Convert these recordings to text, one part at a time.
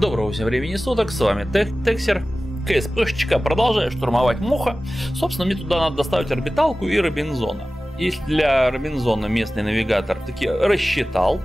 Доброго всем времени суток, с вами Тек Тексер. КСПшечка продолжает штурмовать Моха. Собственно, мне туда надо доставить орбиталку и Робинзона. Если для Робинзона местный навигатор таки рассчитал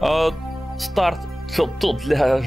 э, старт, то, то для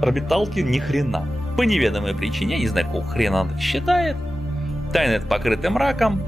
орбиталки ни хрена. По неведомой причине, я не знаю, какого хрена он так считает. Тайнет покрытый мраком.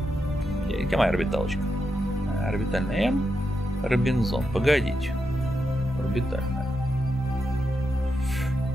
Где моя орбиталочка? Орбитальная М. Робинзон. Погодите. Орбитальная.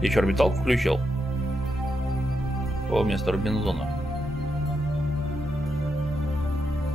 Я что, орбиталку включил? О, вместо Робинзона.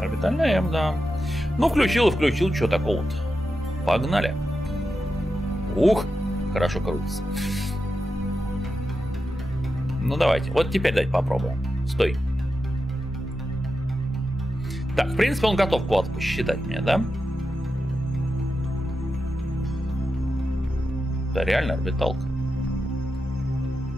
Орбитальная М, да. Ну, включил и включил, что такого-то. Погнали. Ух, хорошо крутится. Ну, давайте. Вот теперь дать попробуем. Стой. Так, в принципе, он готов код посчитать мне, да? Да, реально орбиталка.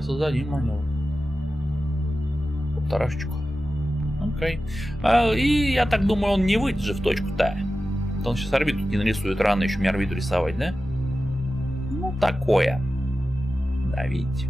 Давай создадим маневр. Полторашечку. Окей. А, и я так думаю, он не выйдет же в точку-то. Он сейчас орбиту не нарисует, рано еще мне орбиту рисовать, да? Ну, такое. Да, видите.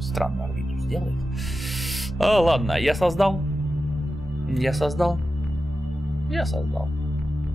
Странно орбиту сделает. А, ладно, я создал. Я создал. Я создал.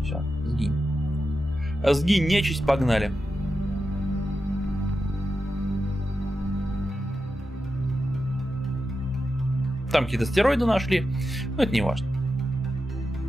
Все, сгинь. Сгинь, нечисть, погнали. Там какие-то стероиды нашли, но это не важно.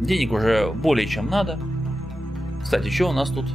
Денег уже более чем надо. Кстати, что у нас тут?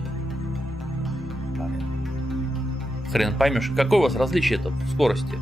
Хрен поймешь, какое у вас различие-то в скорости?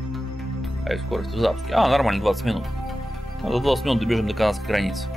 А в скорости в запуске. А, нормально, 20 минут. За 20 минут добежим до канадской границы.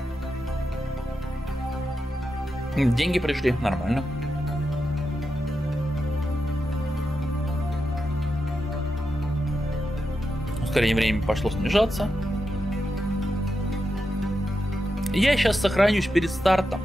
Деньги пришли, нормально. Ускорение времени пошло снижаться. Я сейчас сохранюсь перед стартом.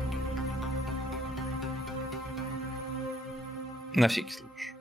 На всякий случай.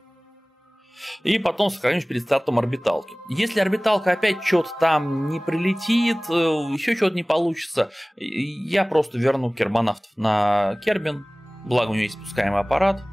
И потом сохранюсь перед стартом орбиталки. Если орбиталка опять что-то там не прилетит, э, еще что-то не получится, я просто верну кербонавтов на Кербин. Благо у нее есть спускаемый аппарат.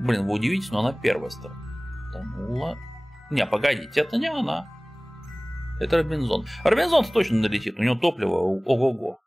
Блин, вы удивитесь, но она первая стартанула. Не, погодите, это не она. Это Робинзон. Робинзон точно налетит, у него топливо ого-го.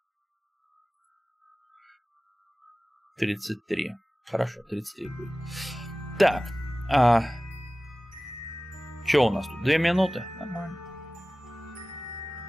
33. Хорошо, 33 будет. Так. А... Что у нас тут? Две минуты? Нормально.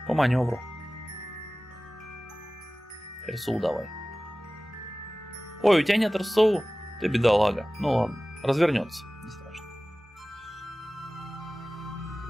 По маневру. РСУ давай. Ой, у тебя нет РСУ? Ты бедолага. Ну ладно, развернется.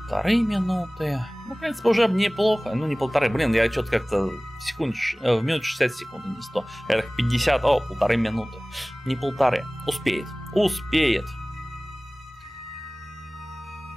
Полторы минуты. Ну, в принципе, уже неплохо. Ну, не полторы. Блин, я что-то как-то секунд, в минут 60 секунд, не 100. Я так 50, о, полторы минуты. Не полторы. Успеет. Успеет.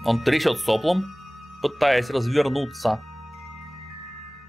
Он трясет соплом, пытаясь развернуться.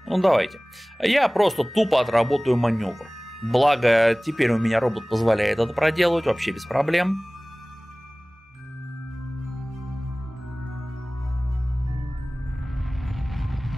Ну, давайте. Я просто тупо отработаю маневр. Благо, теперь у меня робот позволяет это проделать вообще без проблем.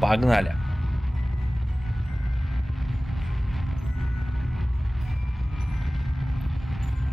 Погнали.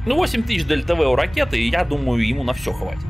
Ну, 8 тысяч ДЛТВ у ракеты, и я думаю, ему на все хватит.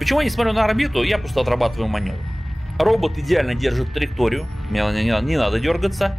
Почему я не смотрю на орбиту? Я просто отрабатываю маневр. Робот идеально держит траекторию, мне не, не, не надо дергаться.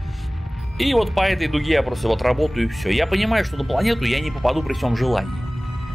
И вот по этой дуге я просто вот работаю и все. Я понимаю, что на планету я не попаду при всем желании.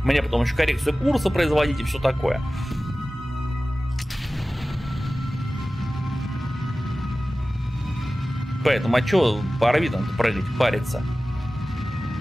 Мне потом еще коррекцию курса производить и все такое. Поэтому, а что по орбитам прыгать, париться?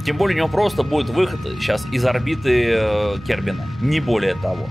Тем более у него просто будет выход сейчас из орбиты э, Кербина. Не более того.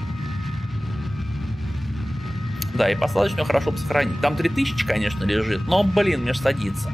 Да, и посадочную хорошо бы сохранить. Там 3000, конечно, лежит, но, блин, мне ж садится.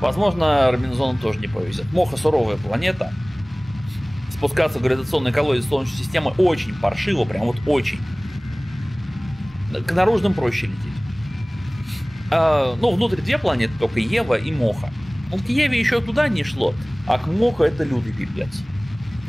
Возможно, Робинзону тоже не повезет. Моха суровая планета. Спускаться в гравитационной колодец Солнечной системы очень паршиво, прям вот очень. К наружным проще лететь. А, ну, внутрь две планеты, только Ева и Моха. Ну, к Еве еще туда не шло, а к Моха это лютый пипец.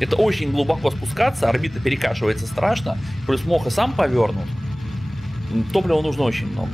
Это очень глубоко спускаться, орбита перекашивается страшно, плюс мох и сам повернут. Топлива нужно очень много.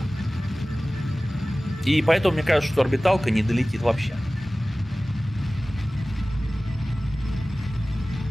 И поэтому мне кажется, что орбиталка не долетит вообще.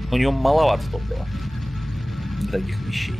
У нее маловато топлива для таких вещей.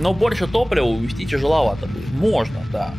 Но больше топлива увезти тяжеловато будет. Можно, да.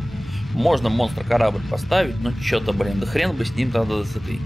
Можно монстр корабль поставить, но что-то, блин, да хрен бы с ним тогда с этой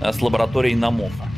э, с лабораторией на Моха.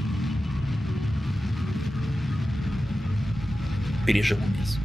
Переживу без.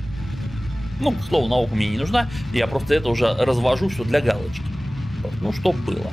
Ну, слово наука мне не нужна, я просто это уже развожу все для галочки. Ну, что было.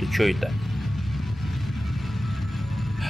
Ты что это?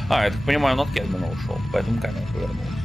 А, я так понимаю, он от Кедмана ушел, поэтому камера повернулась.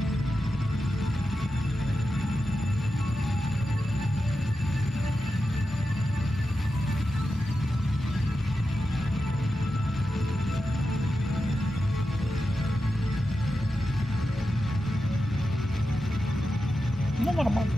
Ну, нормально.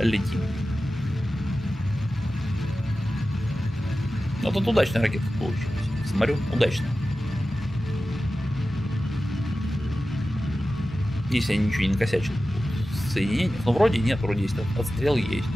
Летим. Ну, тут удачная ракета получилась. Смотрю, удачная. Если я ничего не накосячил в соединениях. Ну, вроде нет, вроде есть. Отстрел есть.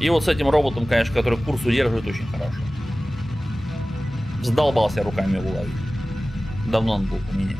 И вот с этим роботом, конечно, который курс удерживает очень хорошо. Задолбался руками его ловить. Давно он был у меня.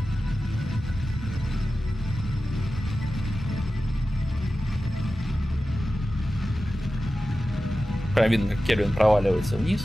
Прям видно, как Кельвин проваливается вниз.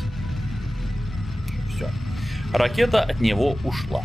Все. Ракета от него ушла.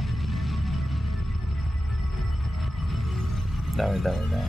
Давай, давай, давай,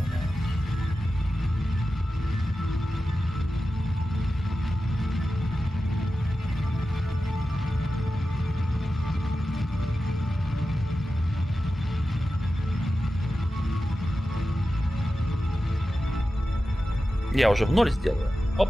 Я уже в ноль сделаю. Оп.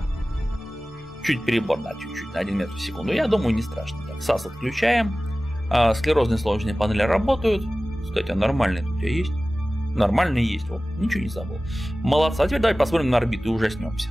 Чуть перебор, да, чуть-чуть, на 1 метр в секунду. Я думаю, не страшно. Так, САС отключаем. А, склерозные сложные панели работают. Кстати, а нормальные тут у тебя есть? Нормальные есть, вот. Ничего не забыл. Молодца. А теперь давай посмотрим на орбиту и ужаснемся.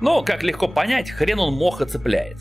Ну, как легко понять, хрен он моха цепляет.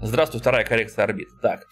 Здравствуй, вторая коррекция орбиты. Так.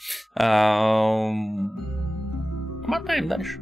Мотаем дальше.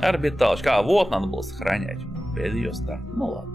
Орбиталочка. А, вот надо было сохранять. Перед ее старт. Ну ладно.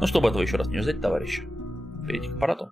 Ну, чтобы этого еще раз не ждать, товарищи. Перейти к аппарату.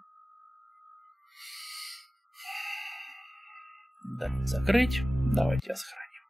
Так, закрыть. Давайте я сохраним.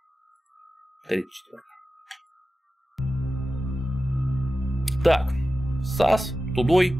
34. Так. САС, тудой.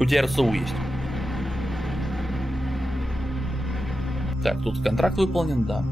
У тебя РСУ есть. Так, тут контракт выполнен, да.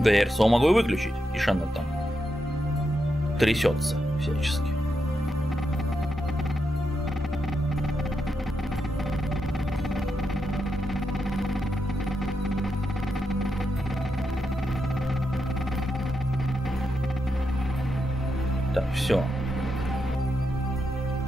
Да я РСО могу и выключить. И Шанна там трясется всячески. Все.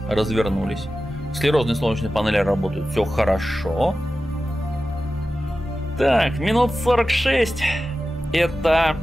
Развернулись. Склерозные солнечные панели работают. Все хорошо. Так, минут 46. Это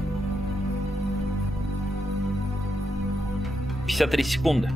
53 секунды.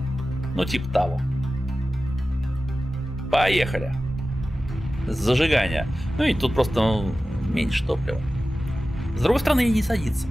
Ну, типа того. Поехали. Зажигание. Ну и тут просто меньше топлива. С другой стороны, не садится.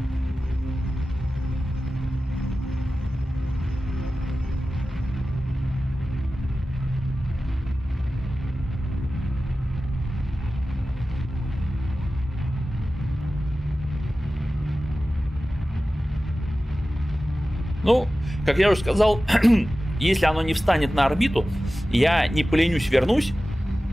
Как я уже сказал, если оно не встанет на орбиту, я не поленюсь, вернусь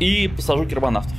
и посажу кербонавтов.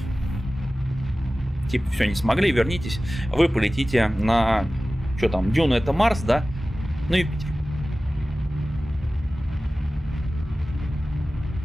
Типа, все, не смогли, вернитесь. Вы полетите на... Что там, Дюна это Марс, да? Ну, Юпитер.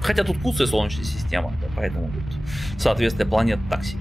Хотя тут куцая Солнечная система, да, поэтому тут соответствие планет так себе.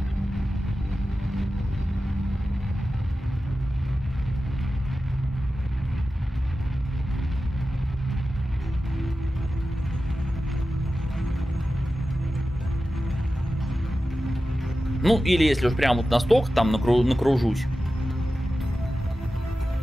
Ну, или если уж прям вот настолько там накру накружусь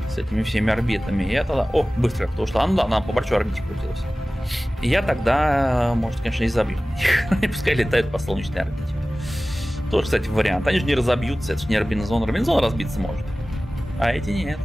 с этими всеми орбитами, я тогда... О, быстро, потому что она, да, она по большой орбите крутилась. И я тогда, может, конечно, и забью. Пускай летают по солнечной орбите. Тоже, кстати, вариант. Они же не разобьются, это же не Робинзон. Робинзон разбиться может. А эти нет.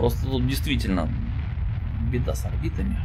Просто тут действительно беда с орбитами.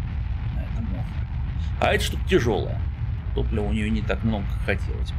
А эта штука тяжелая. Топлива у нее не так много, как хотелось бы.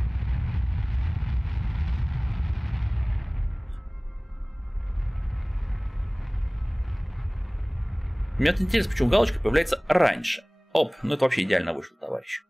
Вот интересно, почему галочка появляется раньше. Оп, ну это вообще идеально вышло, товарищ.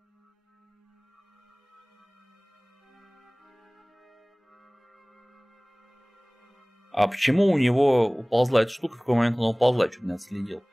А почему у него уползла эта штука, в какой момент она уползла, что-то не отследил.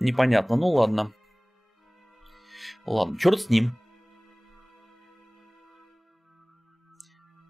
Непонятно, ну ладно. Ладно, черт с ним.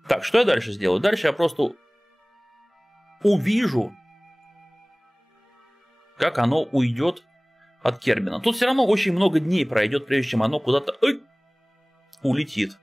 Так, что я дальше сделаю? Дальше я просто увижу, как оно уйдет от Кербина. Тут все равно очень много дней пройдет, прежде чем оно куда-то улетит.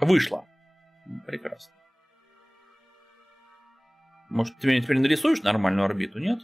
Вышло. Прекрасно. Может, ты мне теперь нарисуешь нормальную орбиту, нет?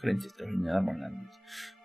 Хрен тебе скажи, не нормальная орбита.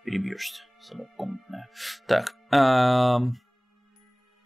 Перебьешься, самокомнатная. Так. Эм...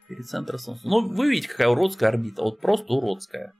Перицентр Солнца. Ну, вы видите, какая уродская орбита. Вот просто уродская.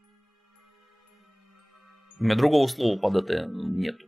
У меня другого слова под это нету.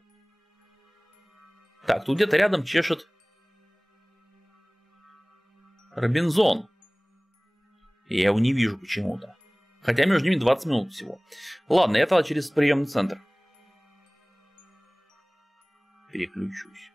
Так, тут где-то рядом чешет Робинзон. Я его не вижу почему-то. Хотя между ними 20 минут всего. Ладно, я тогда через приемный центр. Переключусь.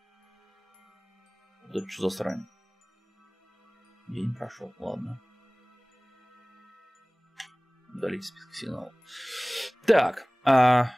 Вот это что за срань? День прошел, ладно удалить список сигналов. Так. А...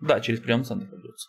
Да, через прием центр придется.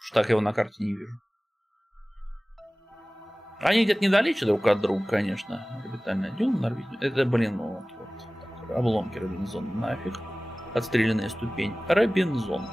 Что так его на карте не вижу. Они где-то недалече друг от друга, конечно. Орбитальная дюна, орбитальная... Это, блин, ну вот, вот. Так, обломки Робинзона нафиг. Отстрелянная ступень. Робинзон.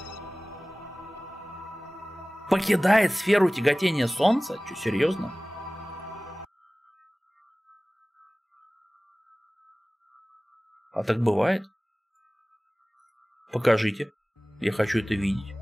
Покидает сферу тяготения Солнца? Че, серьезно? А так бывает? Покажите. Я хочу это видеть.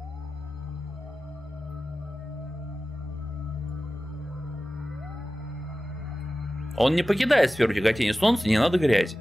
Он не покидает сферу тяготения Солнца, не надо грязи.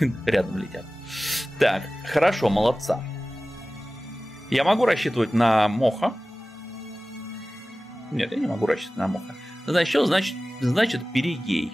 Рядом летят. Так, хорошо, молодца. Я могу рассчитывать на Моха. Нет, я не могу рассчитывать на Моха. Значит, что значит, значит Перигей?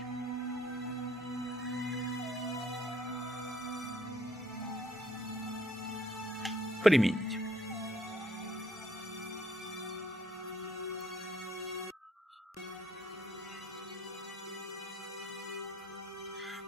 применить.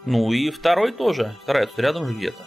Ну и второй тоже. Вторая тут рядом же где-то.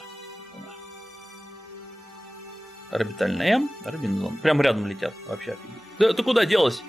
Орбитальная М, Робинзон. Прям рядом летят. Вообще. Да ты куда делась?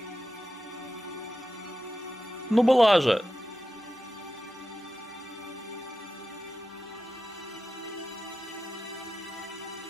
Ну была же.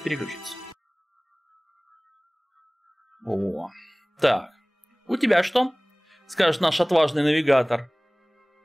Переключиться. О, так. У тебя что? Скажет наш отважный навигатор.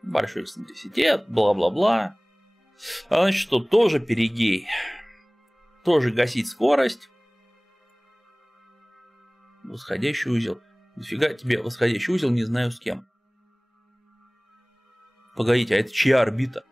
Большой эксцентриситет, бла-бла-бла. А значит, что тоже перегей. Тоже гасить скорость. Восходящий узел. Нафига тебе восходящий узел, не знаю с кем. Погодите, а это чья орбита?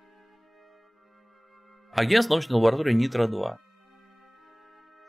Агентство научной лаборатории Нитро-2.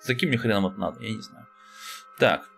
С каким мне хреном это надо, я не знаю. Так,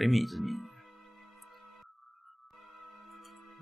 Применить изменения.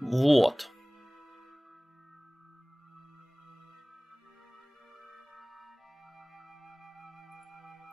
Вот.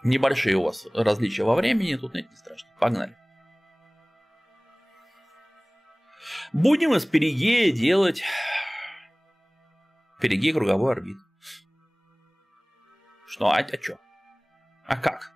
Небольшие у вас различия во времени, тут нет, не страшно. Погнали. Будем из перигея делать перигей круговой орбит. Что, а, а что? А как?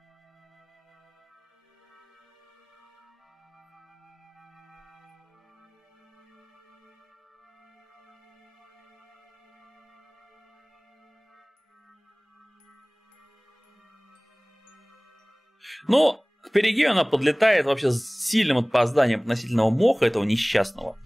Но к перигею она подлетает вообще с сильным опозданием относительного моха этого несчастного.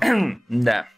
да.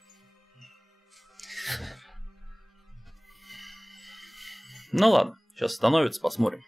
Ну ладно, сейчас становится, посмотрим.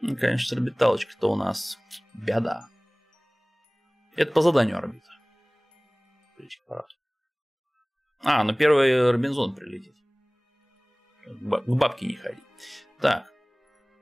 Ну, конечно, с орбиталочкой-то у нас беда. Это по заданию орбита. А, ну первый Робинзон прилетит. К бабке не ходи. Так.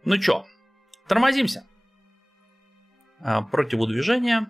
Ну чё, тормозимся. А, противодвижение.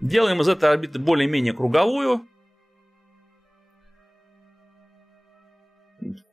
Делаем из этой орбиты более-менее круговую.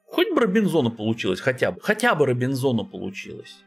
Хоть бы Робинзону получилось, хотя бы. Хотя бы Робинзону получилось.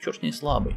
Черт не слабый.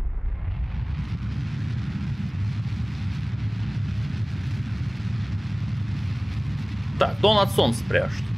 Так, то он от солнца пряжет.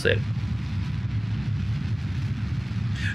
Цель.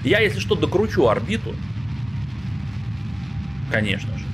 Я, если что, докручу орбиту. Конечно же.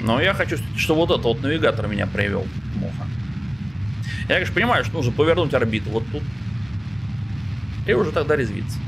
Но я хочу, чтобы вот этот вот навигатор меня привел, Моха. Я, конечно, понимаю, что нужно повернуть орбиту вот тут. И уже тогда резвиться.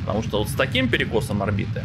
Потому что вот с таким перекосом орбиты,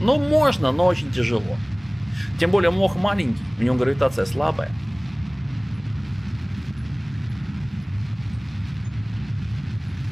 ну, можно, но очень тяжело. Тем более мох маленький, у него гравитация слабая.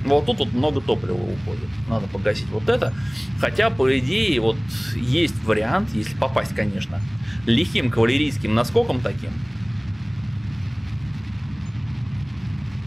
Вот тут вот много топлива уходит. Надо погасить вот это. Хотя, по идее, вот есть вариант, если попасть, конечно, лихим кавалерийским наскоком таким.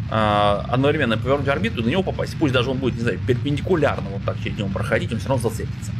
А, одновременно повернуть орбиту и на него попасть. Пусть даже он будет, не знаю, перпендикулярно вот так через него проходить, он все равно зацепится.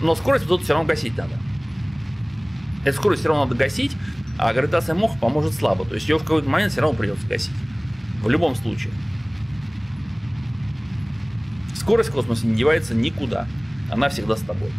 Но скорость вот тут все равно гасить надо. Эту скорость все равно надо гасить, а гравитация моха поможет слабо. То есть ее в какой-то момент все равно придется гасить. В любом случае. Скорость в космосе не девается никуда. Она всегда с тобой.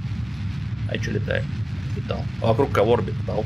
А что летает? Орбитал. Вокруг кого орбитал?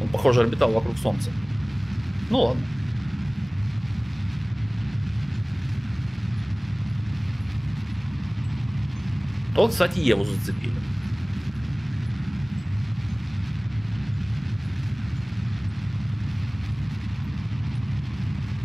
Он, похоже, орбитал вокруг Солнца. Ну ладно. Вот, кстати, Еву зацепили.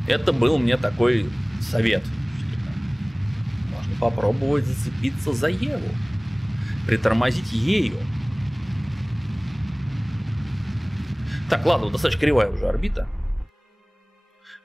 Это был мне такой совет попробовать зацепиться за Еву, притормозить ею. Так, ладно, достаточно кривая уже орбита.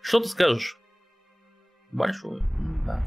Что ты скажешь? Большую. Да.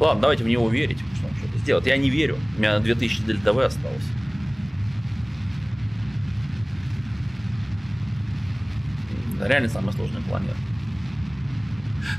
Ладно, давайте в него верить, что он что-то сделает. Я не верю. У меня 2000 дельта В осталось. Реально самая сложная планета.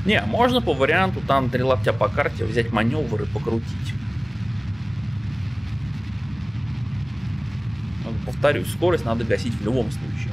Не, можно по варианту там три лаптя по карте взять маневр и покрутить. Повторюсь, скорость надо гасить в любом случае.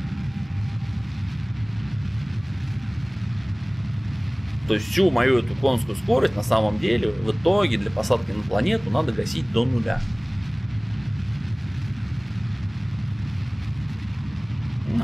То есть всю мою эту конскую скорость на самом деле в итоге для посадки на планету надо гасить до нуля.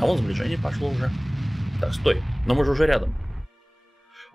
А вон сближение пошло уже. Так, стой. Но мы же уже рядом.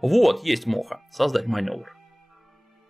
Вот, есть моха. Создать маневр.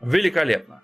Великолепно.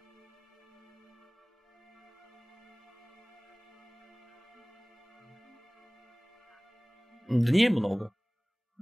Дней много.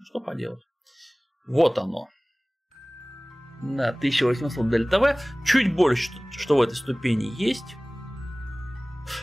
Что поделать. Вот оно. На 1800 дельта В. Чуть больше, что в этой ступени есть.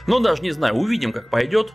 Но даже не знаю, увидим, как пойдет.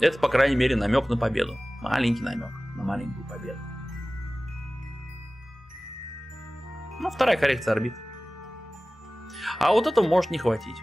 Это, по крайней мере, намек на победу. Маленький намек на маленькую победу. Ну, вторая коррекция орбит. А вот этого может не хватить.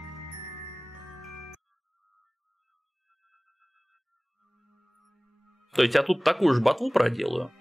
То есть я тут такую же ботву проделаю.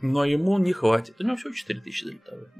Но ему не хватит. У него всего 4000 дельтовых.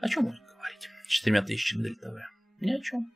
О чем можно говорить? 4000 дельтовых. Ни о чем.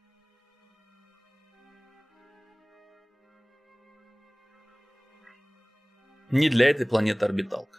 не для этой планеты орбиталка.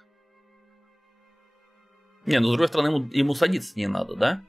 Не, ну с другой стороны, ему, ему садиться не надо, да?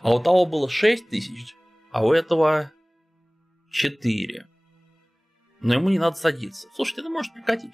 А у того было 6 тысяч, а у этого 4. Но ему не надо садиться. Слушайте, это может прокатить.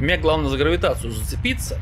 Мне главное за гравитацию зацепиться.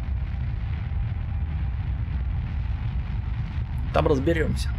Там разберемся.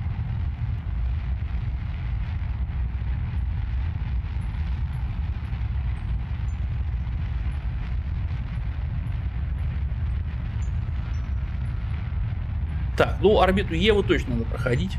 Так, ну орбиту Евы точно надо проходить.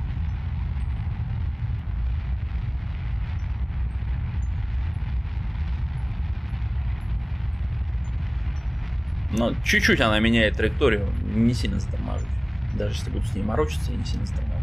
Но чуть-чуть она меняет траекторию, не сильно заторможусь. Даже если буду с ней морочиться, я не сильно заторможу.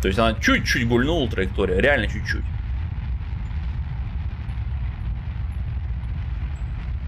То есть она чуть-чуть гульнула траектория, реально чуть-чуть.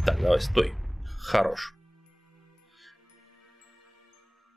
Так, давай, стой. Хорош.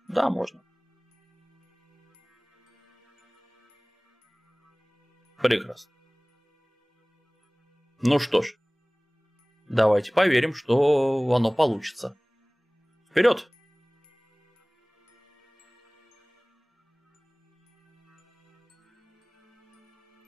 Да, можно. Прекрасно. Ну что ж, давайте поверим, что оно получится. Вперед!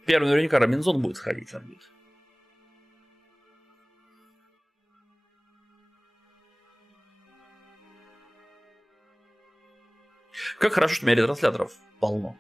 Первый наверняка Робинзон будет сходить в орбит. Как хорошо, что у меня ретрансляторов полно.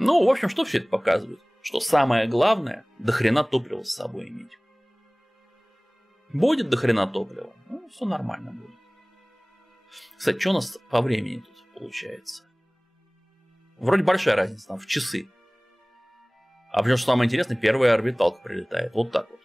Ну, в общем, что все это показывает? Что самое главное, до хрена топлива с собой иметь. Будет до хрена топлива, ну, все нормально будет. Кстати, что у нас по времени тут получается? Вроде большая разница, там, в часы. А причем, что самое интересное, первая орбиталка прилетает. Вот так вот.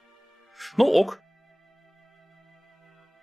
Ну, ок.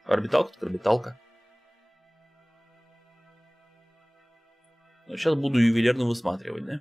Орбиталка так орбиталка. Ну, сейчас буду ювелирно высматривать, да?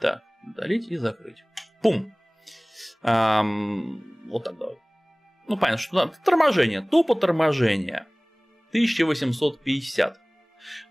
Так, удалить и закрыть. Пум. Эм, вот так. Ну, понятно, что торможение. Тупо торможение. 1850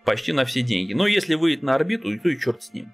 почти на все деньги. Но если выйдет на орбиту, то и черт с ним.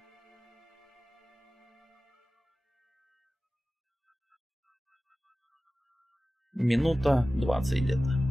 Минута 20 где-то.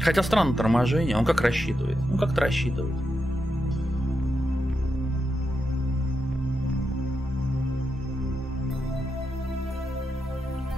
Хотя странно торможение, он как рассчитывает. Он как-то рассчитывает.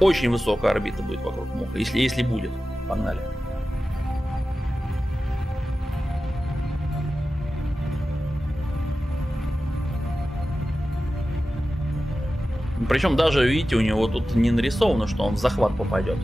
Очень высокая орбита будет вокруг Муха, если, если будет. Погнали. Причем даже, видите, у него тут не нарисовано, что он в захват попадет.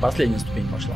Последняя ступень пошла.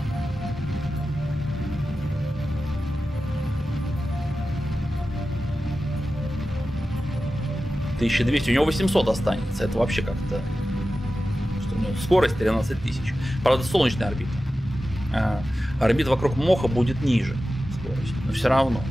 1200, у него 800 останется. Это вообще как-то... Что у него скорость 13 тысяч. Правда, солнечная орбита. А, орбита вокруг Моха будет ниже скорость, но все равно.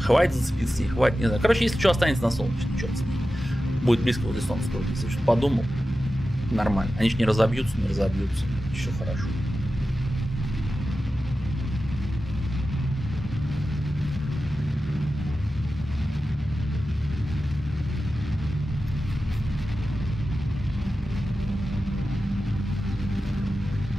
Хватит зацепиться, не хватит, не знаю. Короче, если что останется на солнечной, черт с. Будет близко возле солнца, если что подумал, нормально. Они же не разобьются, не разобьются. Еще хорошо.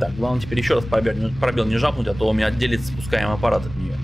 Так, главное теперь еще раз пробел, пробел не жапнуть, а то у меня отделится спускаемый аппарат от нее.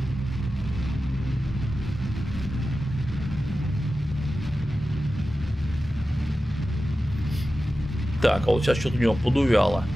Так, а вот сейчас что-то у него подувяло.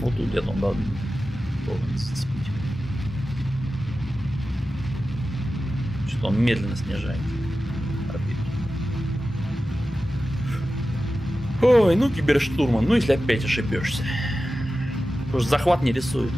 Вот тут где-то он должен зацепить. Что-то он медленно снижает. Ой, ну киберштурман, ну если опять ошибешься. Потому что захват не рисует.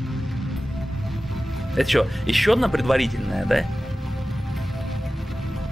Это что, еще одна предварительная, да?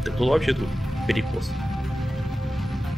Так тут вообще тут перекос.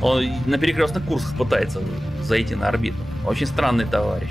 Он на перекрестных курсах пытается зайти на орбиту. Очень странный товарищ.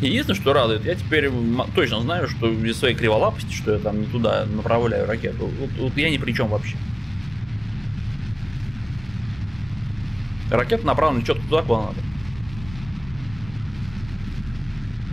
Единственное, что радует, я теперь точно знаю, что из своей криволапости, что я там не туда направляю ракету. Вот, вот я ни при чем вообще. Ракета направлена четко туда, куда надо.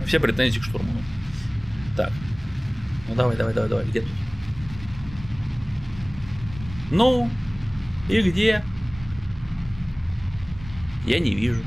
Все претензии к штурману. Так. Ну давай, давай, давай, давай, где тут? Ну, и где? Я не вижу.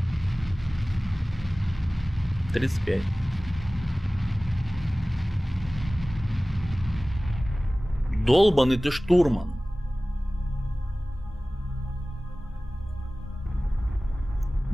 35. Долбанный ты штурман.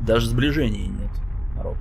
Даже сближения нет, народ.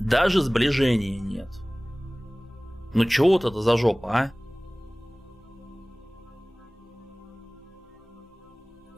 Даже сближения нет. Ну чего вот это за жопа, а?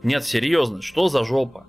Нет, серьезно, что за жопа?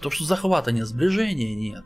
То, что захвата нет, сближения нет.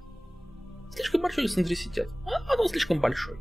Слишком большой эксцентриситет. А, он слишком большой.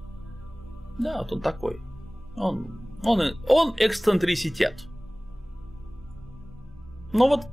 Да, вот он такой. Он, он, он эксцентриситет. Ну вот.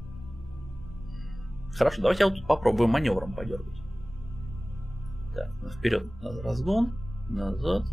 Хорошо, давайте я вот тут попробую маневром подергать. Так, вперед разгон, назад.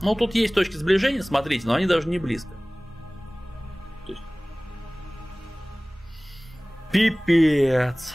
Ну, тут есть точки сближения, смотрите, но они даже не близко. Пипец.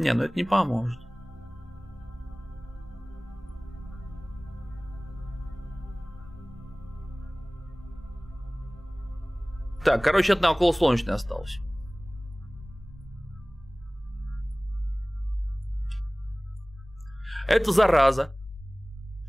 Не, ну это не поможет. Так, короче, одна около солнечной осталась. Это зараза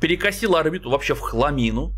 перекосила орбиту вообще в хламину.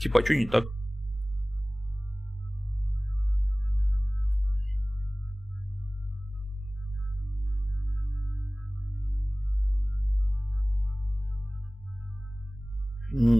Типа, а что не так?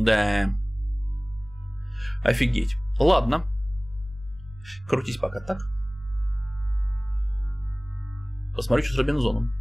Да. Офигеть. Ладно. Крутись пока так. Посмотрю, что с Робинзоном.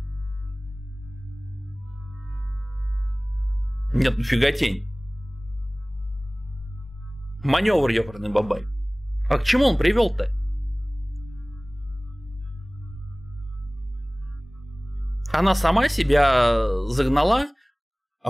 Нет, ну тень. Маневр ёпарный бабай. А к чему он привел-то? Она сама себя загнала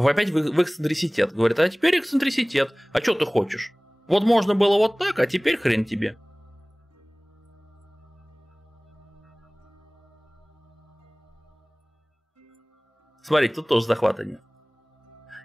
опять в, в эксцентриситет. Говорит, а теперь эксцентриситет. А что ты хочешь? Вот можно было вот так, а теперь хрен тебе. Смотрите, тут тоже захвата нет.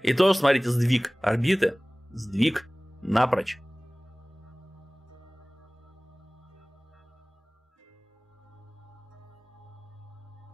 И тоже, смотрите, сдвиг орбиты, сдвиг напрочь.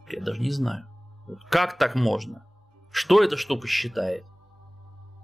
Я даже не знаю. Как так можно? Что эта штука считает?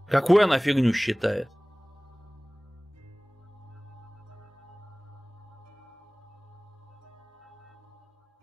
Какую она фигню считает?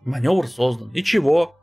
Маневр создан. И чего?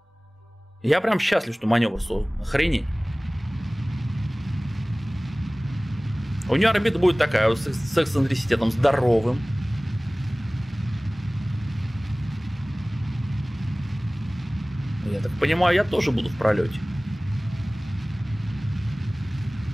Я прям счастлив, что маневр создан. Охренеть. У нее орбита будет такая, с, с эксцентриситетом здоровым. Я так понимаю, я тоже буду в пролете.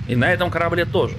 И на этом корабле тоже.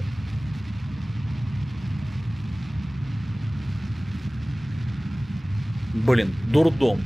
Блин, дурдом.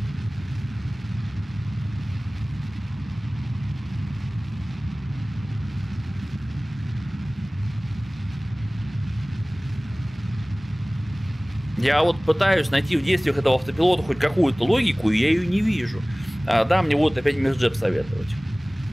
Я вот пытаюсь найти в действиях этого автопилота хоть какую-то логику, и я ее не вижу. А, да, мне будут опять Мехджеп советовать.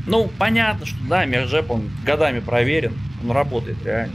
Ну, понятно, что да, Мехджеп, он годами проверен, он работает реально.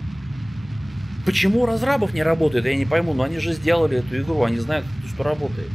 Почему разрабов не работает, я не пойму, но они же сделали эту игру, они знают, что работает.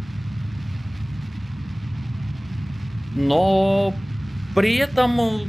Но при этом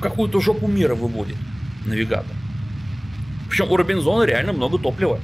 какую-то жопу мира выводит навигатор. Причем у Робинзона реально много топлива.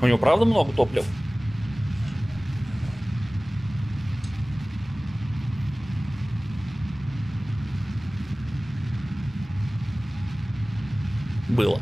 У него правда много топлива? Было.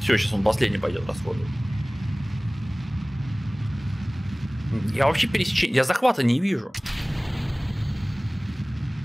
Все, сейчас он последний пойдет расходовать. Я вообще пересечение... Я захвата не вижу.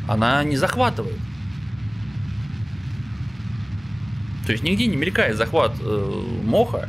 она не захватывает. То есть нигде не мелькает захват э, моха.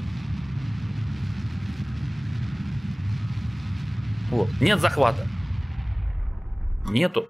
Вот. Нет захвата. Нету.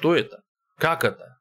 Что это? Как это?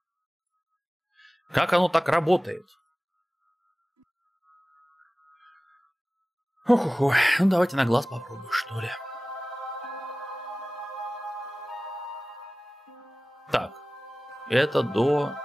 Как оно так работает? Ох, ох, ну давайте на глаз попробую, что ли. Так, это до,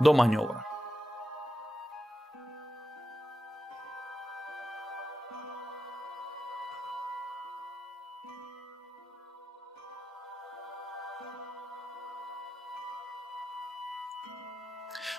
до маневра.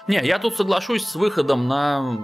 Не, я тут соглашусь с выходом на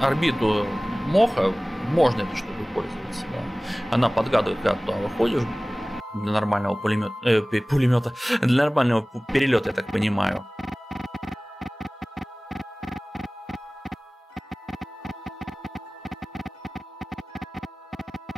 орбиту Моха. Можно этой штукой пользоваться. Да. Она подгадывает, когда туда выходишь для нормального пулемета, э, пулемета, для нормального перелета, я так понимаю.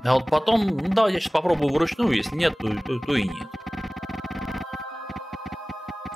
А вот потом, ну да, я сейчас попробую вручную, если нет, то, то, то и нет.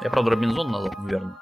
Я, правда, Робинзон назад не верну.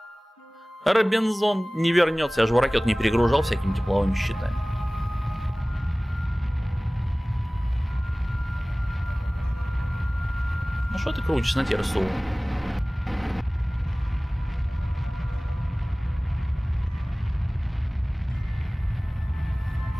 Робинзон не вернется. Я же ракет не перегружал всякими тепловыми щитами. Ну что ты крутишь на ТРСУ?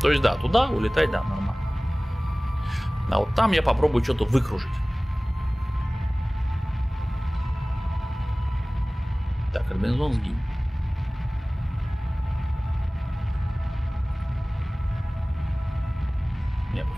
То есть да, туда улетай, да, нормально. А вот там я попробую что-то выкружить. Так, Робинзон сгинь.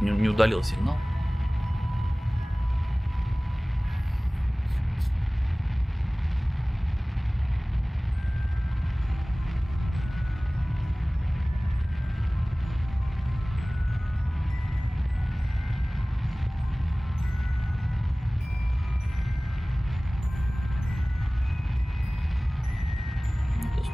Не, удалил сигнал.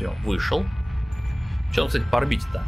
Все, вышел. Что, кстати, порбить-то?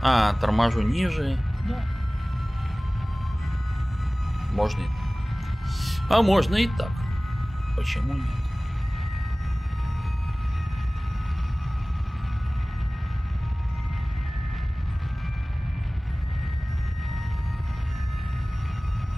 А, торможу ниже. Да. Можно и так. А можно и так. Почему нет?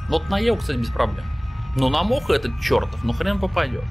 Вот на Еву, кстати, без проблем. Ну на мох этот чертов, ну хрен попадешь.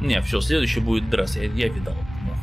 Не, все, следующий будет дресс, я, я видал мох.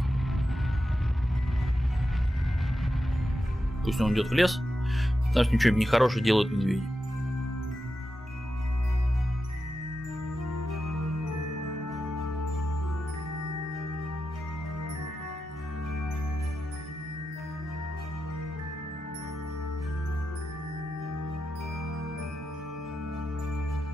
Пусть он идет в лес, потому что ничего нехорошее делают медведи.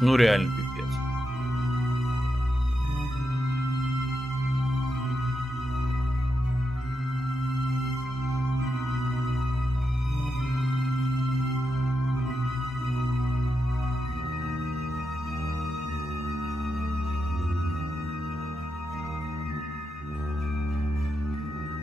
Ну реально пипец.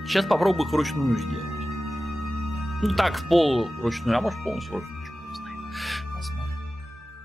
Сейчас попробую их вручную сделать. Ну так, в пол вручную, а может полностью вручную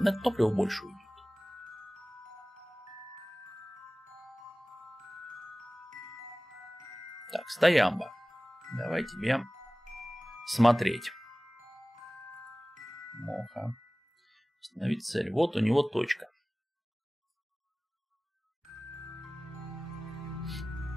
на топливо больше уйдет. Так, стоямба. Давай тебе смотреть. Моха. Установить цель. Вот у него точка.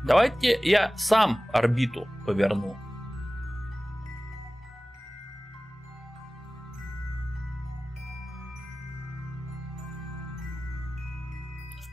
Давайте я сам орбиту поверну.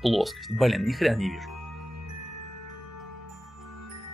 Плоскость. Блин, ни хрена не вижу.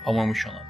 По-моему, еще надо.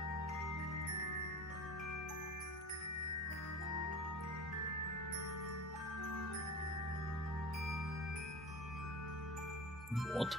Вот.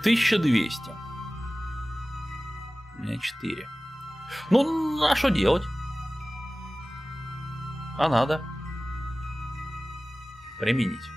1200. меня 4. Ну, а что делать? А надо. Применить.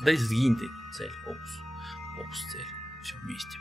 Да и сгинь ты цель, фокус. Фокус цель. Все вместе.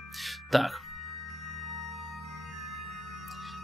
Так.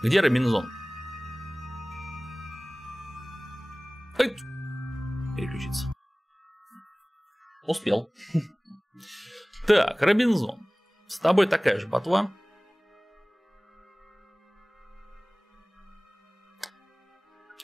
Где Робинзон? Эй! Переключиться. Успел. Так, Робинзон. С тобой такая же ботва.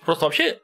Просто вообще,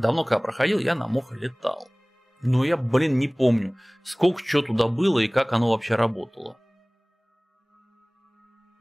давно когда проходил, я на Моха летал. Но я, блин, не помню, сколько что туда было и как оно вообще работало.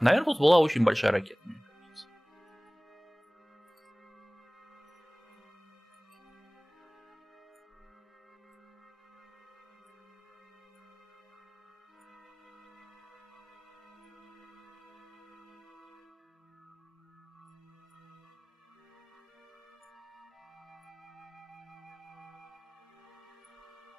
Наверное, тут была очень большая ракета.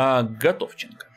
А, Готовченко.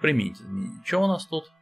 Примените изменения. Что у нас тут?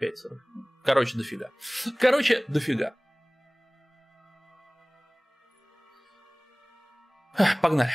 5.40. Короче, дофига. Короче, дофига. Погнали.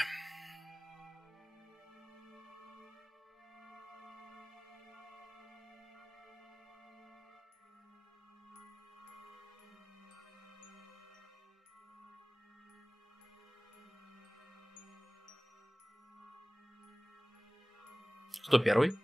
Кто первый?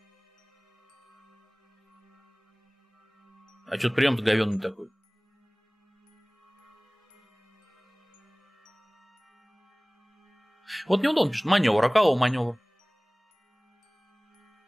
А что-то прием-то говенный такой. Вот неудобно пишет маневр. А кого маневр?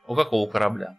У какого корабля?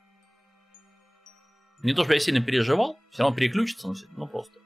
Не то, чтобы я сильно переживал, все равно переключится, но, ну просто.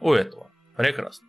У этого. Прекрасно.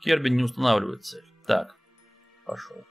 Кербин не устанавливает цель. Так, пошел.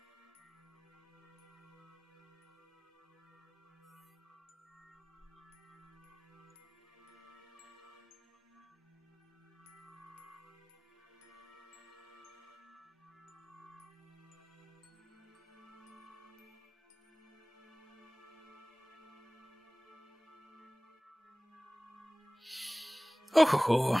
Ох ох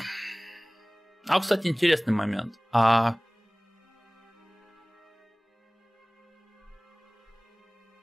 А, кстати, интересный момент. А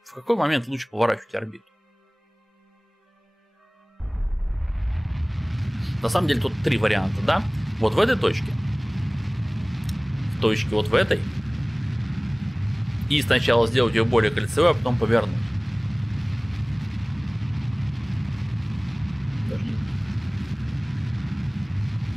в какой момент лучше поворачивать орбиту? На самом деле тут три варианта, да? Вот в этой точке, в точке вот в этой, и сначала сделать ее более кольцевой, а потом повернуть.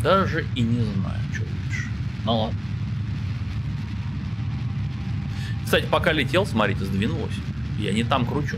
Даже и не знаю, что лучше. Ну ладно. Кстати, пока летел, смотрите, сдвинулось. Я не там кручу.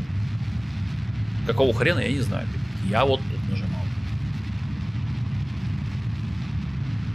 Какого хрена, я не знаю. Я вот тут нажимал.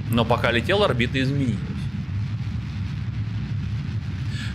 Но пока летел, орбита изменилась.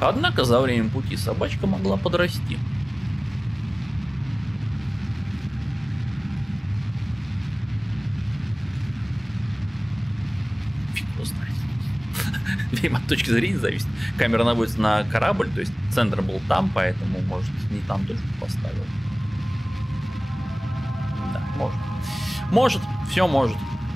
Однако за время пути собачка могла подрасти. Видимо, от точки зрения зависит. Камера наводится на корабль, то есть центр был там, поэтому, может, не там точку поставил. Да, может. Может, все может.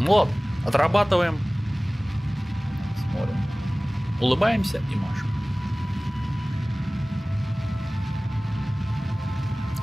Вот, отрабатываем. Смотрим. Улыбаемся и машем.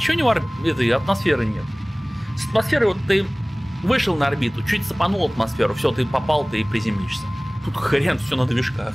Чего не вар... этой атмосферы нет? С атмосферой вот ты вышел на орбиту, чуть сапанул атмосферу, все, ты попал, ты приземлишься. Тут хрен все на движках.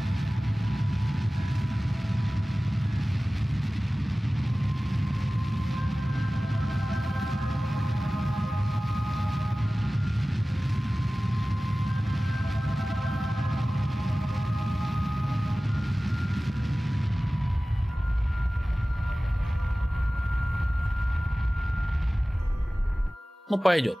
Ну, пойдет.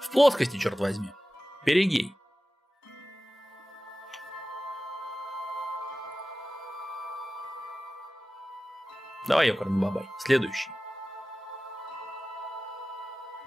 В плоскости, черт возьми. Перегей. Давай, ёкарный бабай. Следующий.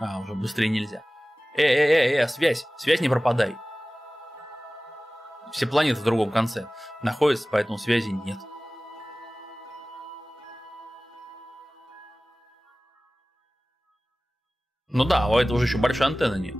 А, уже быстрее нельзя. Э, э, э, э, связь. Связь не пропадай. Все планеты в другом конце находятся, поэтому связи нет. Ну да, у этого уже еще большой антенны нет.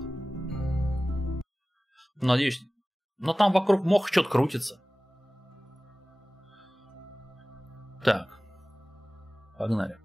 Надеюсь. Но там вокруг мох что-то крутится. Так. Погнали.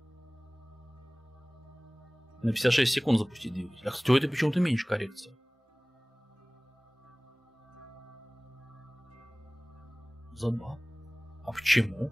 На 56 секунд запустить двигатель. А, кстати, у этой почему-то меньше коррекция. Заба. А почему?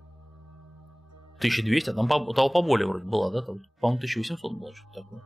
1200, а там того поболее вроде была, да? По-моему, 1800 было что-то такое.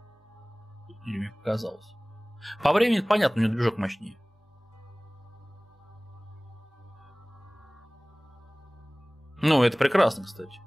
Или мне показалось. По времени понятно, у него движок мощнее. Ну, это прекрасно, кстати.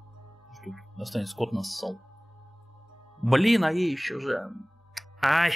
Что достанется кот нассал. Блин, а ей еще же... Ай.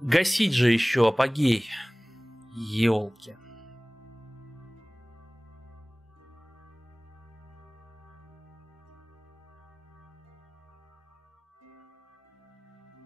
Гасить же еще апогей. Елки.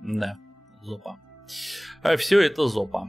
Да, зопа. А все это зопа.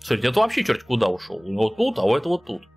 Смотрите, это вообще черт куда ушел. Него тут, а у этого тут.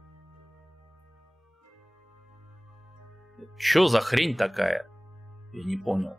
Что за хрень такая? Я не понял.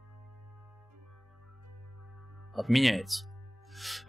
Отменяется.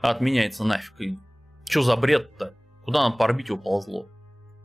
Отменяется нафиг. Что за бред-то? Куда нам по орбите уползло?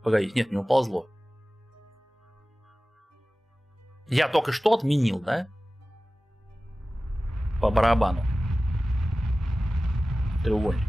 Погоди, нет, не уползло. Я только что отменил, да? По барабану. Треугольник.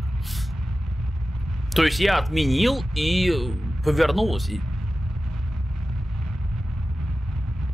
То есть я отменил и повернулась. И...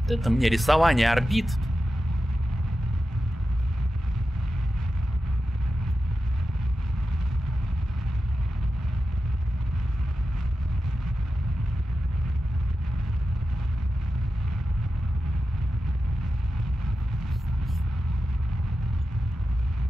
Это мне рисование орбит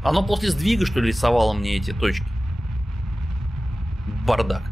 Оно после сдвига, что ли, рисовало мне эти точки? Бардак.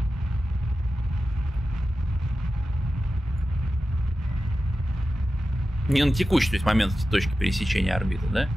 Не на текущий, то есть момент эти точки пересечения орбиты, да?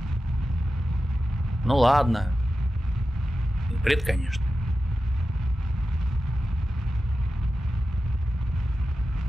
Ну ладно. Бред, конечно.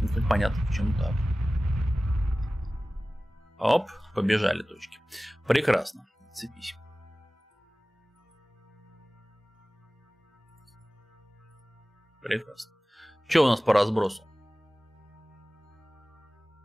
Ну, тут понятно, почему так. Оп, побежали точки. Прекрасно. Цепись. Прекрасно. Что у нас по разбросу?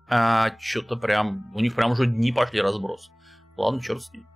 А, что-то прям... У них прям уже дни пошли разброс. Ладно, черт с ним.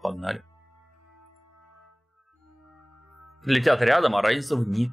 Погнали. Летят рядом, а разница в дни.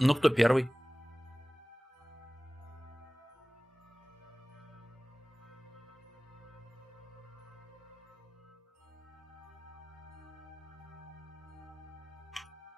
Ну, кто первый?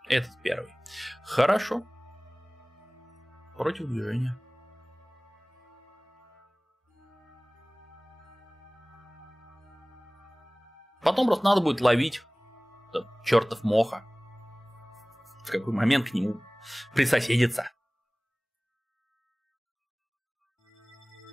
Этот первый. Хорошо. Против движения. Потом просто надо будет ловить чертов моха. В какой момент к нему присоседиться.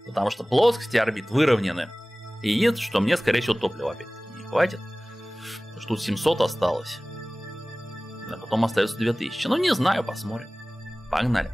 Потому что плоскости орбит выровнены. И нет, что мне, скорее всего, топлива опять-таки не хватит. Потому что тут 700 осталось. А потом остается 2000. Ну, не знаю, посмотрим. Погнали.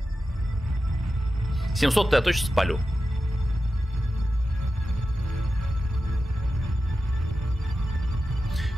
700 я точно спалю.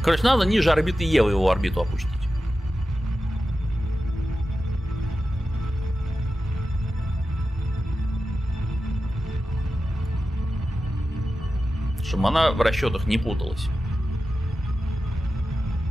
Короче, надо ниже орбиты Евы его орбиту опустить. Чтобы она в расчетах не путалась.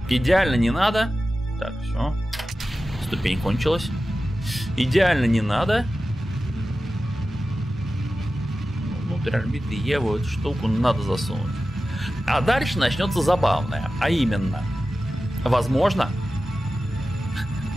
Идеально не надо. Так, все. Ступень кончилась. Идеально не надо. Внутрь орбиты Еву эту штуку надо засунуть. А дальше начнется забавное. А именно, возможно,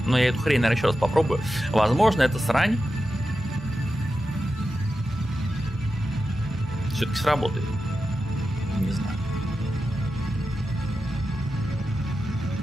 но я эту хрень, наверное, еще раз попробую. Возможно, эта срань все-таки сработает. Не знаю.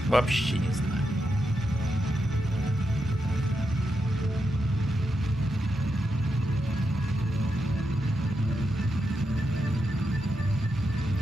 Вообще не знаю.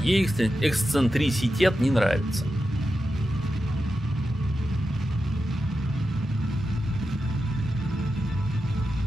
Ей эксцентриситет не нравится.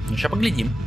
Ну, сейчас поглядим.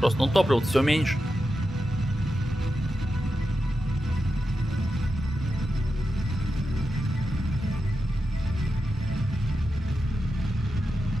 Просто ну топлива все меньше.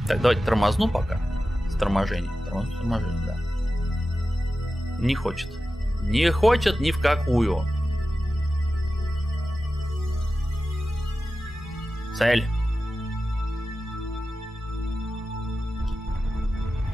Так, давайте тормозну пока. С торможением. Тормозну, торможение, да. Не хочет. Не хочет ни в какую. Цель.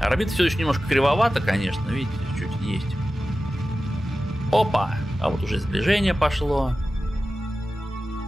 Орбита все еще немножко кривовато, конечно, видите, чуть есть. Опа! А вот уже сближение пошло.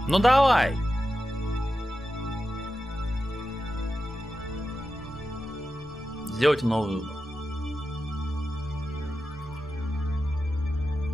Ну давай! Сделайте новый выбор.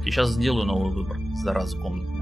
Сейчас сделаю новый выбор. Зараза комнатная.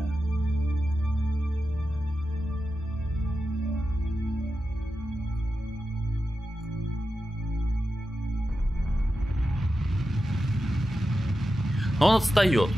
Но он отстает.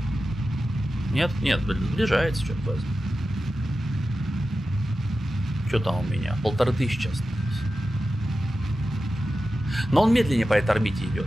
Нет, нет, сближается, что-то возьми. Что там у меня? Полторы тысячи осталось. Но он медленнее по этой орбите идет.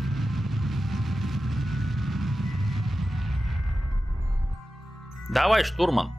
Давай, штурман.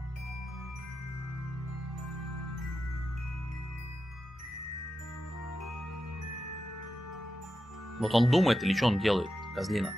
Вот он думает или что он делает, козлина?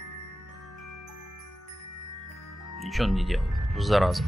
Ничего он не делает. Зараза.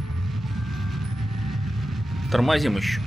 Тормозим еще.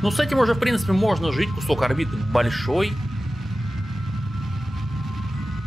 Ну, с этим уже, в принципе, можно жить. Кусок орбиты большой.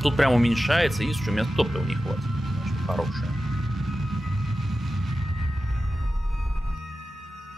Тут прям уменьшается. Есть что, места топлива не хватит. Хорошее.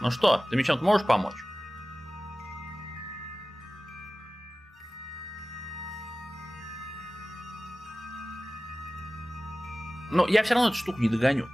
Ну что, ты мне чем-то можешь помочь? Но я все равно эту штуку не догоню.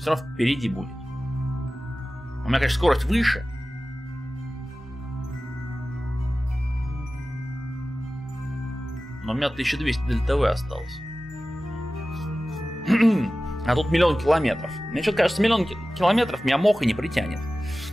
Все равно впереди будет. У меня, конечно, скорость выше. Но у меня 1200 ДЛТВ осталось. а тут миллион километров. Мне что-то кажется, миллион километров меня мох и не притянет.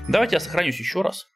Давайте я сохранюсь еще раз.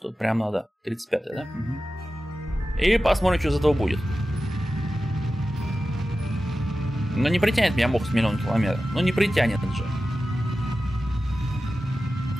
Тут прям надо. 35 да? Угу. И посмотрим, что из этого будет. Но не притянет меня бог с миллион километров. Ну не притянет же.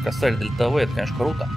Косарь дельтовый, это, конечно, круто.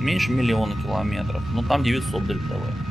Меньше миллиона километров. Но ну, там 900 дельтовых.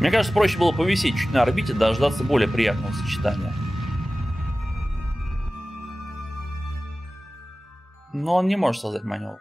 Мне кажется, проще было повисеть чуть на орбите, дождаться более приятного сочетания. Но он не может создать маневр.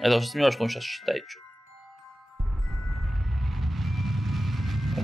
Я даже сомневаюсь, что он сейчас считает что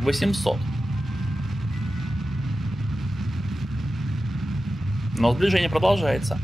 800. Но сближение продолжается.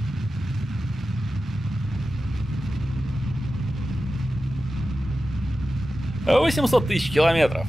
800 тысяч километров.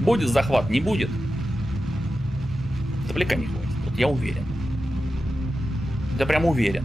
Будет захват, не будет. Далека не хватит, вот я уверен. Я прям уверен.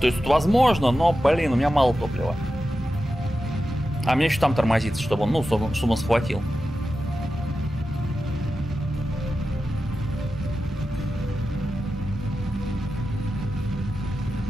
То есть возможно, но, блин, у меня мало топлива. А мне еще там тормозится, чтобы он, ну, чтобы он схватил.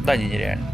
Да, не, нереально.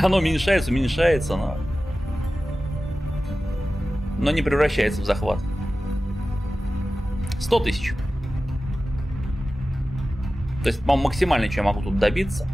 Оно уменьшается, уменьшается, но... Но не превращается в захват. 100 тысяч. То есть, максимально, чем я могу тут добиться.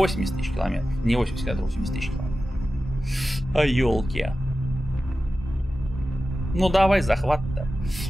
Восемьдесят тысяч километров. Не 80, а 80 тысяч километров. А елки. Ну давай, захват-то.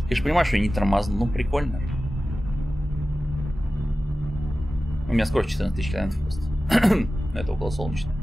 Ты же понимаешь, что я не тормозну. Ну прикольно же. У меня скорость 14 тысяч километров просто. Это около солнечного.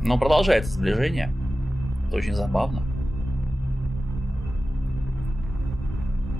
Но продолжается сближение. Это очень забавно.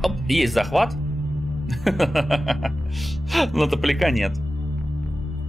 Оп, есть захват. Но топляка нет.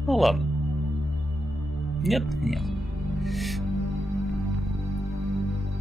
Ну ладно. Нет, нет.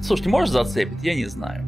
Слушайте, может зацепить? Я не знаю.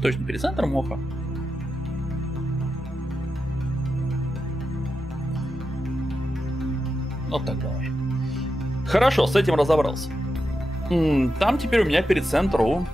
Точно перед центром моха. Вот так давай. Хорошо, с этим разобрался. Там теперь у меня перед центром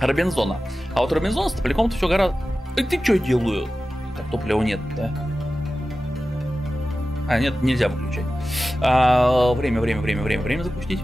Робинзона. А вот Робинзон с топляком-то все гораздо... Ты что делаю? Так, топлива нет, да? А, нет, нельзя выключать. А, время, время, время, время, время запустить.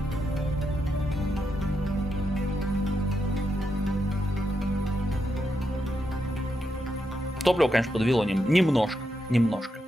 Топливо, конечно, подвело нем... немножко. Немножко.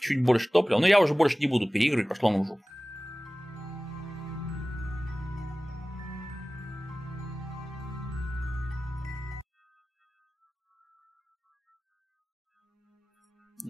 Чуть больше топлива. Но я уже больше не буду переигрывать, пошло на жопу.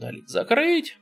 Далее закрыть.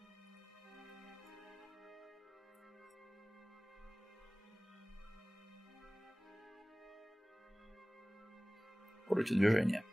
Против движения.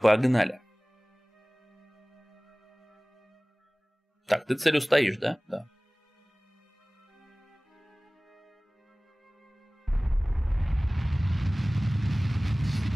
Погнали. Так, ты целью стоишь, да? Да.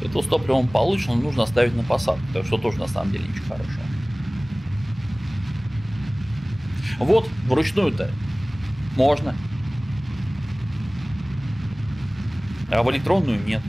Это с топливом получено, нужно оставить на посадку, так что тоже на самом деле ничего хорошего. Вот, вручную-то можно. А в электронную нет.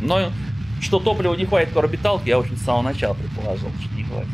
Но что топлива не хватит к орбиталке, я очень с самого начала предположил, что не хватит.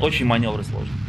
Очень маневры сложные.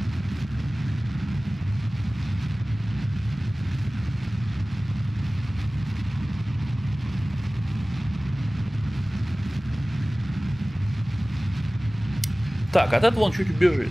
Так, от этого он чуть убежит.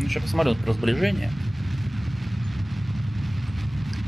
Сейчас посмотрю про сближение.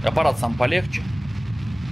Аппарат сам полегче.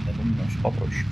Я думаю, все попроще.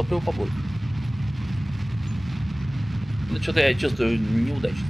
Топлива побольше. Ну, что-то я чувствую неудачно.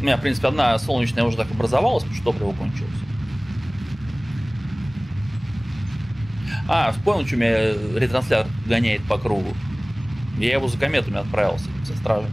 У меня, в принципе, одна солнечная уже так образовалась, потому что топливо кончилось. А, вспомнил, что меня ретранслятор гоняет по кругу. Я его за кометами отправился со стражем.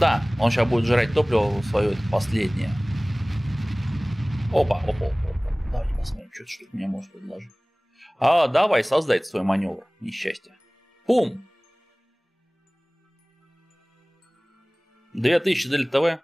Да, он сейчас будет жрать топливо свое, это последнее. Опа, опа, опа, посмотрим, что, мне может предложить. А, давай, создать свой маневр. Несчастье. Пум! 2000 для ТВ.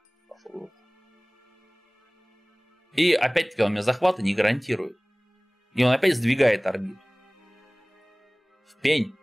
И опять-таки он мне захвата не гарантирует. И он опять сдвигает орбиту. В пень.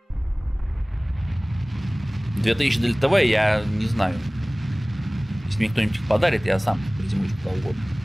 2000 для ТВ я не знаю. Если мне кто-нибудь их подарит, я сам приземлюсь куда угодно.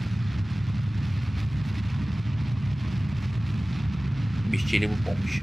Без чьей-либо помощи.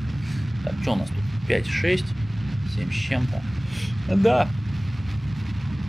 Так, что у нас тут? 5, 6, 7 с чем-то. Да.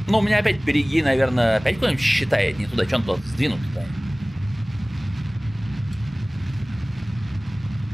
Ну, у меня опять береги, наверное, опять кто-нибудь считает не туда. Что он туда сдвинут туда?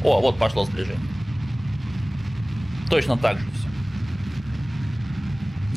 О, вот пошло сближение. Точно так же все.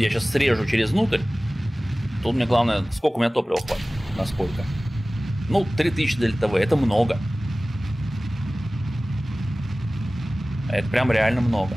Я сейчас срежу через внутрь. Тут мне главное, сколько у меня топлива хватит. Насколько. Ну, 3000 ДЛТВ, это много. Это прям реально много.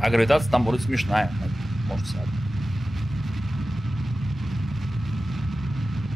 А гравитация там будет смешная. Может, сяду.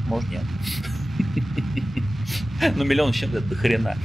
Может, нет. Ну, миллион с чем-то до хрена.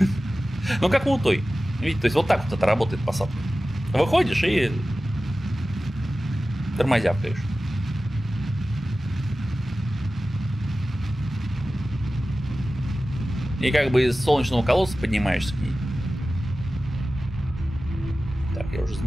Ну, как у той. Видите, то есть вот так вот это работает посадка. Выходишь и тормозявкаешь. И как бы из солнечного колодца поднимаешься к ней.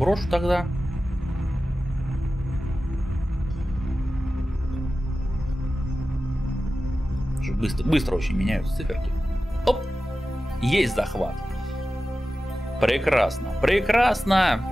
Сброшу тогда. Быстро, быстро очень меняются циферки. Оп! Есть захват. Прекрасно, прекрасно!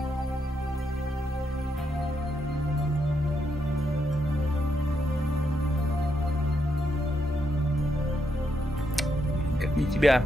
Как не тебя.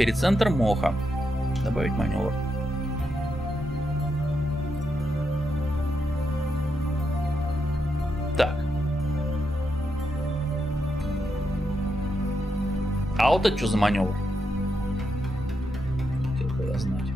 Перецентр моха. Добавить маневр. Так. А вот это что за маневр? Хотел бы я знать.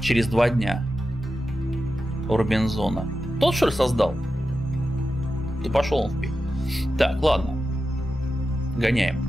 Через два дня. Урбензона. Тот что ли создал? Ты пошел он в пи. Так, ладно. Гоняем.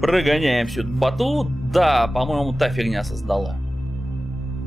Прогоняем всю эту бату. Да, по-моему, та фигня создала.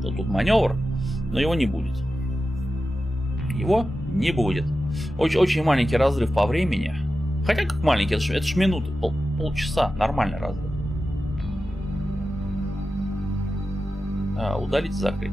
Вот тут маневр, но его не будет. Его не будет. Очень, очень маленький разрыв по времени. Хотя как маленький, это ж, это ж минуты, пол, полчаса, нормальный разрыв. А, удалить, закрыть.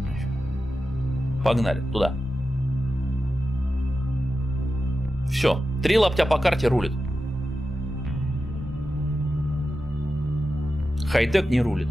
Погнали, туда. Все, три лаптя по карте рулит. Хай-тек не рулит.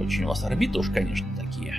Очень у вас орбиты уж, конечно, такие.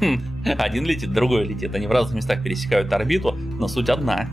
Хм, один летит, другой летит. Они в разных местах пересекают орбиту, но суть одна.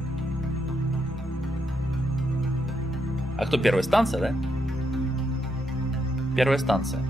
А кто первая станция, да? Первая станция.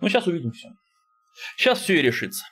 Ну, сейчас увидим все. Сейчас все и решится.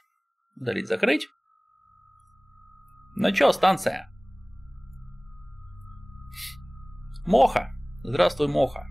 Удалить, закрыть. Ну чё, станция? Моха. Здравствуй, Моха.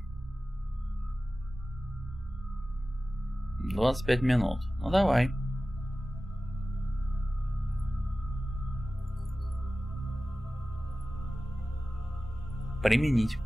25 минут. Ну давай. Применить.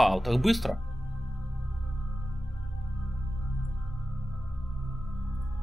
А, вот так быстро?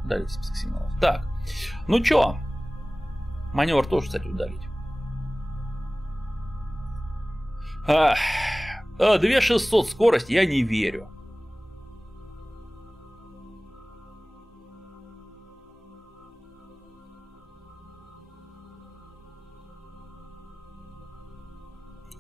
Дали список сигналов. Так, ну чё? Маневр тоже, кстати, удалить. А, 2600 скорость, я не верю.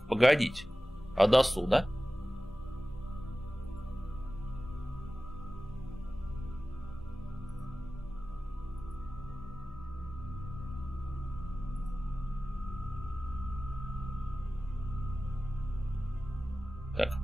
Погодите. Адасу, да?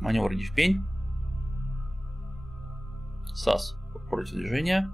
Маневр иди в пень. САС против движения.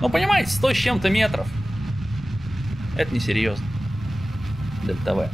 Ну, понимаете, 100 с чем-то метров. Это несерьезно. Дельта В.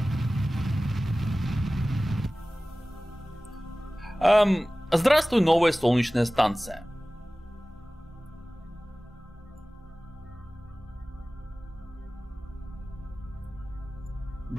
Эм, здравствуй, новая солнечная станция.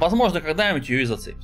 Возможно, когда-нибудь ее и зацепит.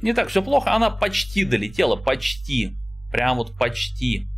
Не так все плохо, она почти долетела, почти. Прям вот почти.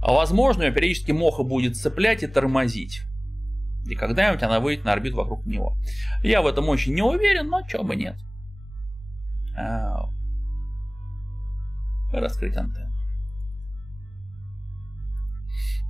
А возможно, ее периодически Моха будет цеплять и тормозить. И когда-нибудь она выйдет на орбиту вокруг него. Я в этом очень не уверен, но чего бы нет. Ау. Раскрыть антенну.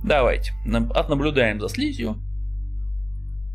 Давайте. Отнаблюдаем за слизью.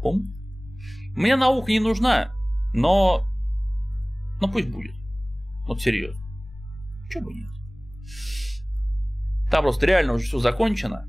Пум. Мне наука не нужна, но... Но пусть будет. Вот серьезно. Чего бы нет. Там просто реально уже все закончено.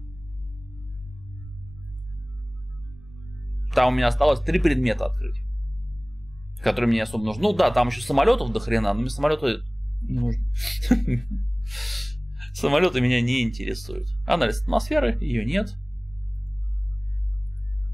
Там у меня осталось три предмета открыть. Которые мне особо нужны. Ну да, там еще самолетов до хрена, но мне самолеты не нужны. Самолеты меня не интересуют. Анализ атмосферы, ее нет.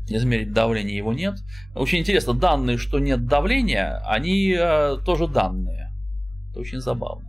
Измерить давление его нет. Очень интересно, данные, что нет давления, они э, тоже данные. Это очень забавно.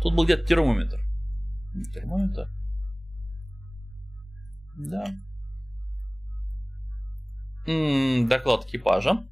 Тут был где-то термометр. Термометр. Да. Доклад экипажа.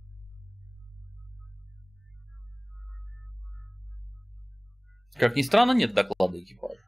Как ни странно, нет доклада экипажа.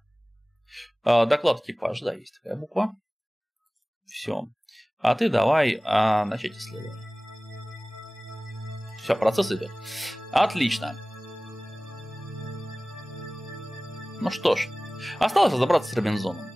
А, доклад экипажа, да, есть такая буква. Все. А ты давай а, начать исследование. Все, процесс идет. Отлично. Ну что ж, осталось разобраться с Робинзоном.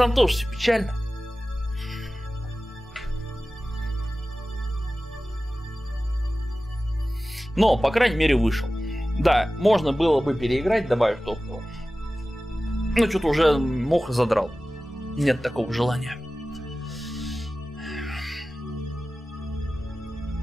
Там тоже все печально. Но, по крайней мере, вышел. Да, можно было бы переиграть, добавив топливо. Но что-то уже мох задрал. Нет такого желания.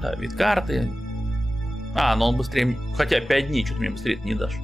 Да, вид карты. А, но он быстрее... Хотя 5 дней, что-то мне быстрее не дашь.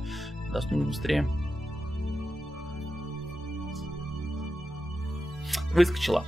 Даст мне быстрее. Выскочила.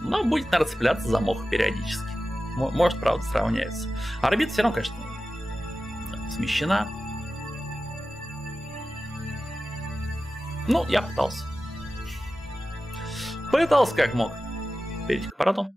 Но будет, наверное, цепляться за мох периодически. Может, правда, сравняется. Орбита все равно, конечно, смещена. Ну, я пытался. Пытался как мог. Перейти к аппарату.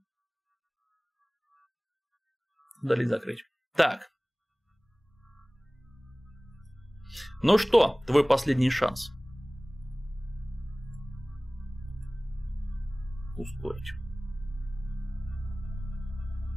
Удалить, закрыть. Так. Ну что, твой последний шанс. Ускорить.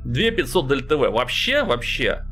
2500 Дель ТВ. Вообще, вообще.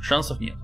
Шансов нет.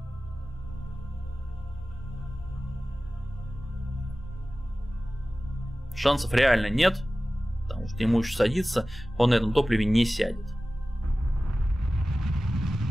Шансов реально нет, потому что ему еще садиться, он на этом топливе не сядет.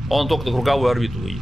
Он только на круговую орбиту выйдет.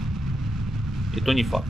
И то не факт.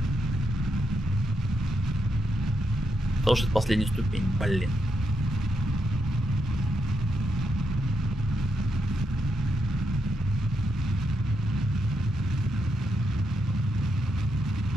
Потому что это последняя ступень. Блин.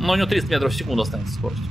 Но у него 30 метров в секунду останется скорость.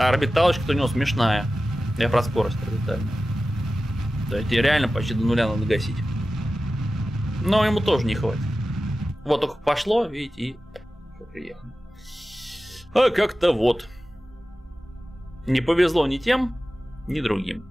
А орбиталочка-то у него смешная. Я про скорость орбитальную. Да, эти реально почти до нуля надо гасить. Но ему тоже не хватит. Вот только пошло, видите, и приехали. А как-то вот. Не повезло ни тем, ни другим.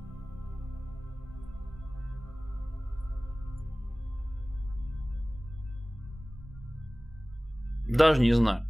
Даже не знаю.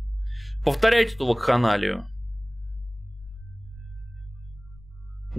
Повторяйте эту вакханалию.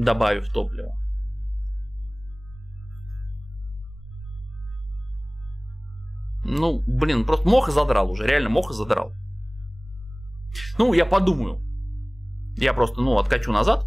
Добавив топливо. Ну, блин, просто Моха задрал уже, реально Моха задрал. Ну, я подумаю. Я просто, ну, откачу назад.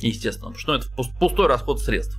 Естественно, потому что это пустой расход средств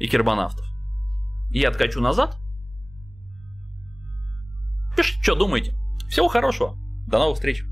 и кербонавтов. Я откачу назад. Пишите, что думаете. Всего хорошего. До новых встреч!